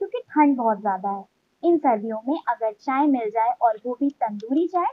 क्योंकि ठंड बहुत ज़्यादा है, इन सर्दियों में अगर चाय मिल जाए और वो भी तंदूरी चाय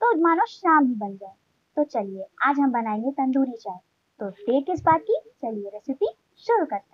तो मानो शाम ही बन जाए। तो चलिए, आज हम बनाएँगे तंदूरी चाय। तो देर किस बात की? चलिए रेसिपी शुरू करते हैं।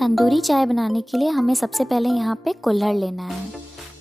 तंदूरी चाय बनाने के लिए हमें सबसे पहले यहाँ पे कुल्हड़ लेना है।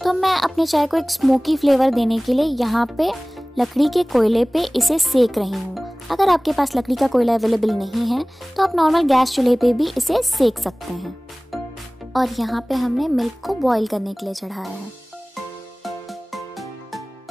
तो मैं अपने चाय को एक स्मोकी फ्लेवर देने के लिए यहाँ पे लकड़ी के कोयले पे इसे सेक रही हूँ। अगर आपके पास लकड़ी का कोयला अवेलेबल नहीं है तो आप नॉर्मल गैस चूल्हे पे भी इसे सेक सकते हैं। और यहाँ पे हमने मिल्क को बॉईल करने के लिए चढ़ाया है।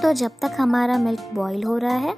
तो जब तक हमारा मिल्क बॉईल हो रहा है,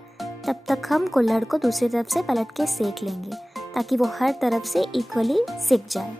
तब तक हम कुल्हड़ को दूसरी तरफ़ से पलट के सेक लेंगे, ताकि वो हर तरफ़ से इक्वली सिक जाए।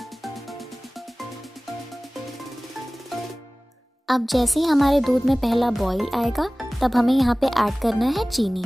अब जैसे ही हमारे दूध में पहला बॉईल आएगा, तब हमें यहाँ पे ऐड करना है चीनी।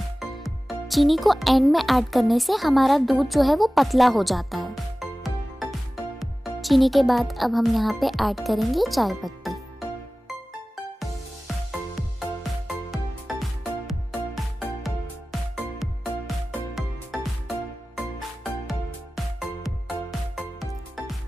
चीनी को एंड में ऐड करने से हमारा दूध जो है वो पतला हो जाता है। चीनी के बाद अब हम यहाँ पे ऐड करेंगे चाय पत्ती।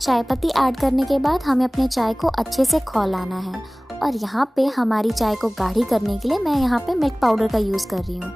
चाय पत्ती ऐड करने के बाद हमें अपने चाय को अच्छे से खौलाना है। और यहाँ पे हमारी चाय को गाढ़ी करने के लिए मैं यहाँ पे मिल्क पाउडर का यूज़ कर रही हूँ।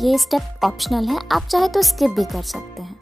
ये स्टेप ऑप्शनल है, आप चाहे तो स्किप भी कर सकते हैं।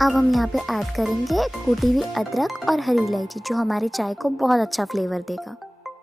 अब हम यहाँ पे ऐड करेंगे कूटी हुई अदरक और हरी इलायची, जो हमारी चाय को बहुत अच्छा फ्लेवर देगा।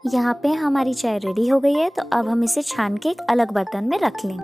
यहाँ पे हमारी चाय रेडी हो गई है तो अब हम इसे छान के एक अलग बर्तन में रख लें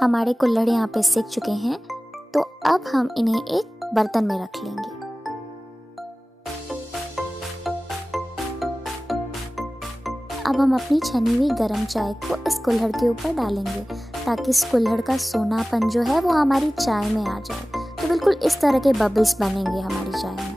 हमारे कुल्हड़ यहाँ पे सीख चुके हैं। तो अब हम इन्हें एक बर्तन में रख लेंगे। अब हम अपनी छनी हुई गर्म चाय को इस कुल्हड़ के ऊपर डालेंगे, ताकि इस कुल्हड़ का सोनापन जो है वो हमारी चाय में आ जाए। तो बिल्कुल इस तरह के बबल्स बनेंगे हमारी चाय में।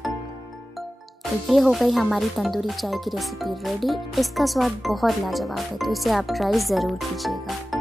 तो ये हो गई हमारी तंदूरी चाय की रेसिपी रेडी इसका स्वाद बहुत लाजवाब है तो इसे आप ट्राई ज़रूर कीजिएगा।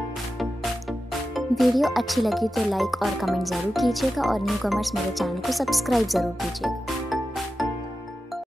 वीडियो अच्छी लगी तो लाइक और कमेंट ज़रूर कीजिएगा और न्यू कमर्स मेरे चैनल को सब्सक्राइब ज़रूर कीजिएगा।